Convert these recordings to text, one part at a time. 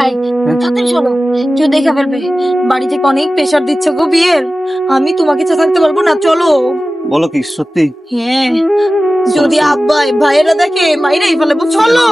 ভাই তাড়াতাড়ি চলো। কেউ দেখে ফেলবে। বাড়ি থেকে অনেক প্রেশার দিচ্ছে গো বিয়ের। আমি তোমাকে ছাড়া থাকতে পারব না চলো। বলো কি সত্যি? হ্যাঁ। যদি আব্বা ভাইয়েরা দেখে মাইরাই ফেলব চলো।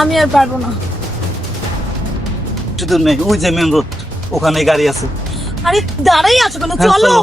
আমি আর পারব না। শুধু নেই ওই যে মেন রোড ওখানে গাড়ি আছে। আরে দাঁড়াই আছো কেন? হ্যাঁ, চলো। চলো।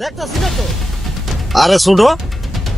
দেখতাছি না তো? আরে ছোটো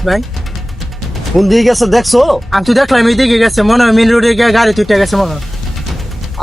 ভাই। কোন দিকে গেছে দেখছ? আমি তো দেখলাম এইদিকে গেছে মনে হয় মেন রোডে গিয়ে গাড়ি তুইটা গেছে মনে হয়।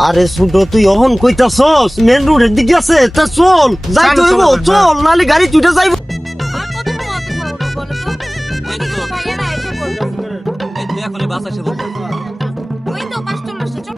আরে ছোটো তুই অহন কইতাছস মেন রোডের দিকে আছে তা চল যাইতে চলো, হইব চল নালে গাড়ি তুইটা যাইব। ওই তো বাস চলে আসছে চল।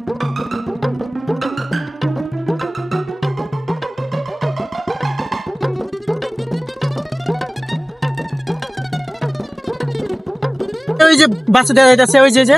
ওই যে বাচ্চা দেখা যাইতেছে ওই যে যে।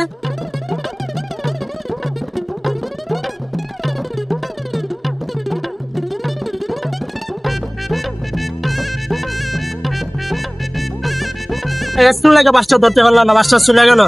স্কুল লাগে বাসটা ধরতে পারলাম না বাসটা চলে গেল।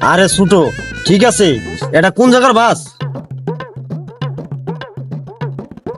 আরে ছোটো ঠিক আছে। এটা কোন জায়গার বাস?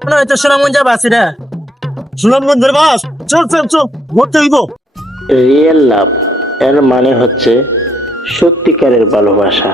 মনে হয়তো সোনামঞ্জা বাস এটা। সুনামগঞ্জের বাস? চল চল চল ঘুরতে হইব। রিয়েল লাভ এর মানে হচ্ছে সত্যিকারের ভালোবাসা।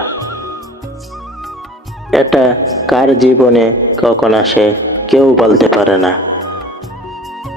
এটা কার জীবনে কখন আসে কেউ বলতে পারে না।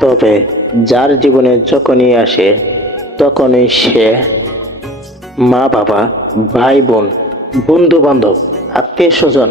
তবে যার জীবনে যখনই আসে তখনই সে মা বাবা, ভাই বোন, বন্ধু বান্ধব, আত্মীয় স্বজন,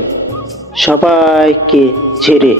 সবাইকে ছেড়ে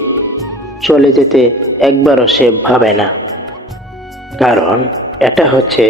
চলে যেতে একবারও সে ভাবে না। কারণ এটা হচ্ছে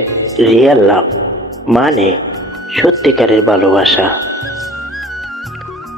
রিয়েল লাভ মানে সত্যিকারের ভালোবাসা।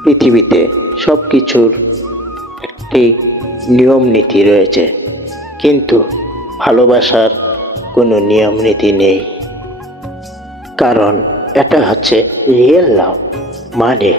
পৃথিবীতে সব কিছুর একটি নিয়ম নীতি রয়েছে, কিন্তু ভালোবাসার কোনো নিয়ম নীতি নেই। কারণ এটা হচ্ছে রিয়েল লাভ মানে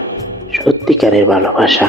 সত্যিকারের ভালোবাসা।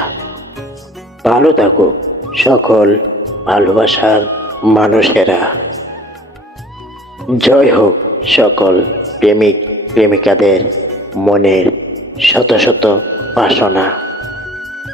ভালো থাকুক সকল ভালোবাসার মানুষেরা। জয় হোক সকল প্রেমিক, প্রেমিকাদের মনের শত শত বাসনা।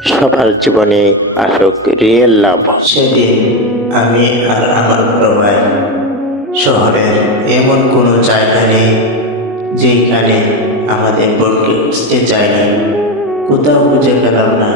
সবার জীবনে আসুক রিয়েল লাভ সেদিন আমি আর আমার বড় ভাই শহরের এমন কোনো জায়গা নেই যেখানে আমাদের বোনকে খুঁজতে যায়নি কোথাও খুঁজে পেলাম না।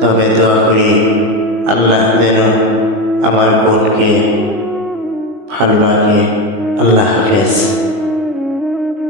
তবে দোয়া করি, আল্লাহ যেন আমার বোনকে ভালো লাগে আল্লাহ হাফেজ।